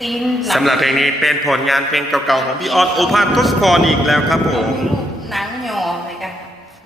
ตีนสำหรับเพลงนี้เป็นผลงานเพลงเก่าๆของพี่ออสโอภาสทศพรอีกแล้วครับผมลูกหนังหยออะไรกัน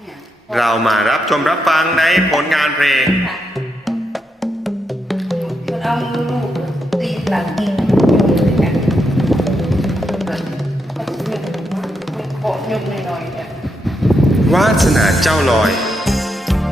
เนี่ยเรามารับชมรับฟังในผลงานเพลงค่ะมันเอามือลูกตีนหลังตีนอะไรกันแบบมันหยุดมันโคหยุดหน่อยๆเนี่ยวาสนาเจ้าลอย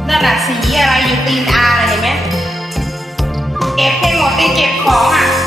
นั่นน่ะสีอะไรอยู่ตีนอาเลยเห็นไหมเก็บให้หมดไปเก็บของอะ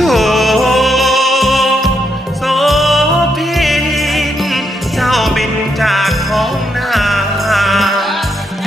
โชคโสพินเจ้าบินจากท้องนา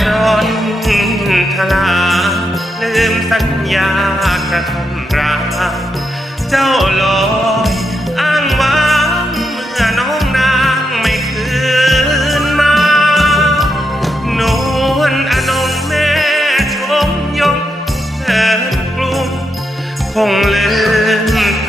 ร้อนทลา ลืมสัญญากระทำราเจ้าลอยอ้างว้างเมื่อน้องนางไม่คืนมานวลอนงแม่ชมยงเถิดกรุงคงลืม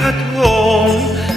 พระทง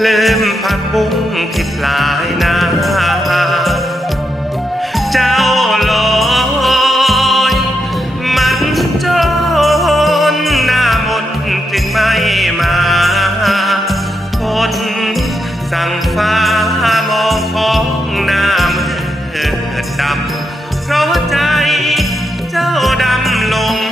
เลืมผักบุ้งที่ปลายนาเจ้าลอยมันจนหน้ามนจึงไม่มาคนสั่งฟ้ามองท้อ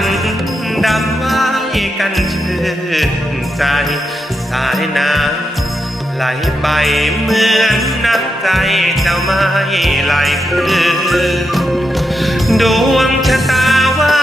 ันดำไว้กันชื่นใจ สายน้ำไหลไปเหมือนน้ำใจเจ้าไม่ไหลคืนดวงชะตาวา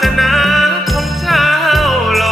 สนาของเจ้าล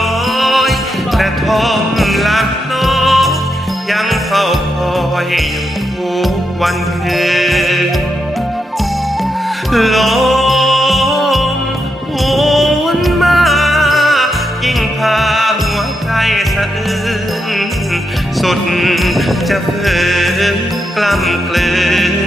อยกระทอมหลักน้องยังเฝ้าคอยอยู่ทุกวันคืนลม ใจสะอื้นสุดจะฝืนกล้ำกลื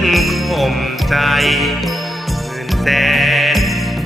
นข่มใจมื่นแสน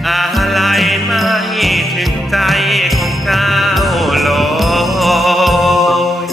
อะไรไม่ถึงใจของเจ้าลอย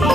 เ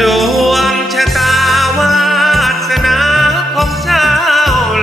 ดวงชะตาวาสนาของเจ้า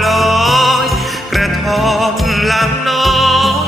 ลอย กระทอมลำน้อย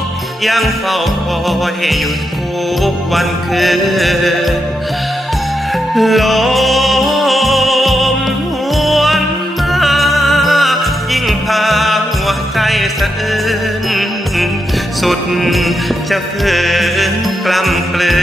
ยังเฝ้าคอยอยู่ทุกวันคืนลมหวนมา ยิ่งพาหัวใจสะอื้นสุดจะฝืนกล้ำกลื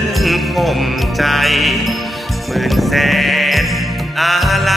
นข่มใจ หมื่นแสนอาล